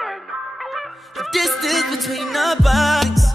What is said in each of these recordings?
The distance between our bodies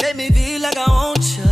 Make me feel like I want you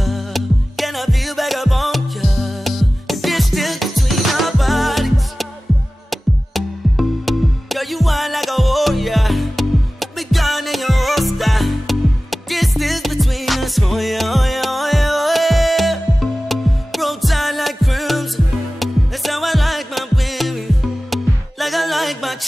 Can I feel back up on you The distance between our bodies Girl, you want like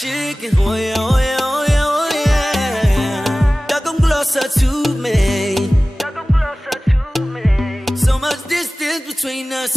chicken, oh yeah, oh yeah, oh yeah, oh yeah. Y'all come closer to me. So much distance between us.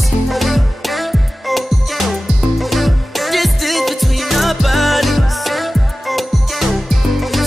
Distance between our bodies.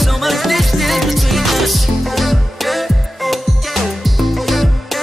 So much distance between us.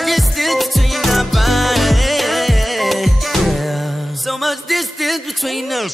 Distance between our bodies. Yeah. So much distance between us.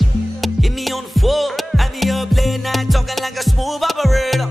Hit me on the floor me up late night Talking like a smooth operator.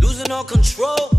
Losing all control.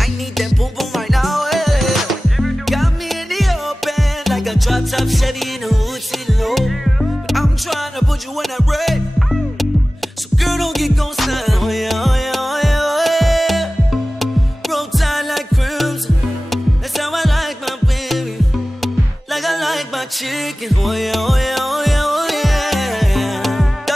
I need that boom boom right now yeah. Got me in the open Like a drop top Chevy in the hood sitting low. But I'm trying to put you in that red. So girl don't get stand Oh yeah, oh yeah, oh yeah, oh yeah. Roll tight like crimson. That's how I like my baby Like I like my chicken. Oh yeah, oh yeah,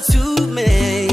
closer to me.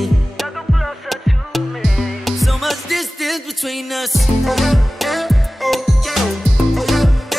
So much distance between us.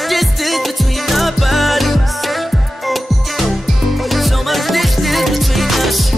Distance between our bodies. So much distance between us.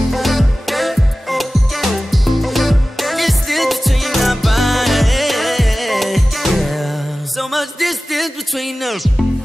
Distance between our bodies. Yeah. So much distance between us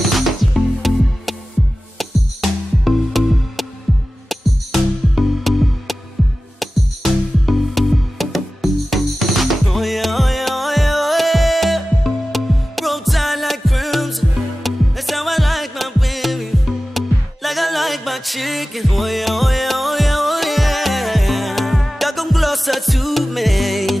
chicken. Oh yeah, oh yeah, oh yeah, oh yeah. Y'all come closer to me.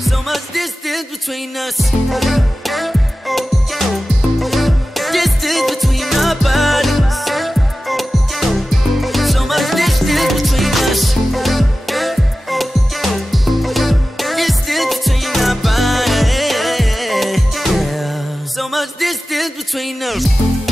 So much distance between us. Distance between our bodies. So much distance between us. Distance between our bodies. So much distance between us.